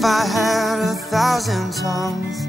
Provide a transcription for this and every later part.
If I had a thousand tongues,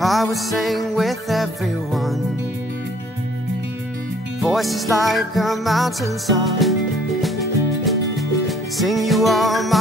I would sing with everyone. Voices like a mountain song. Sing you all my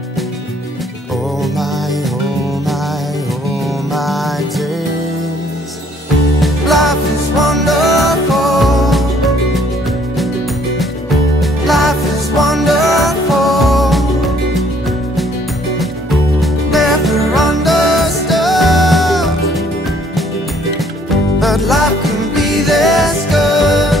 But life can be this good.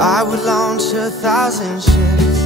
I would launch a thousand ships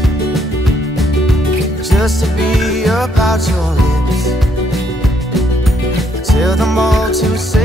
just to be about your lips. Tell them all to sail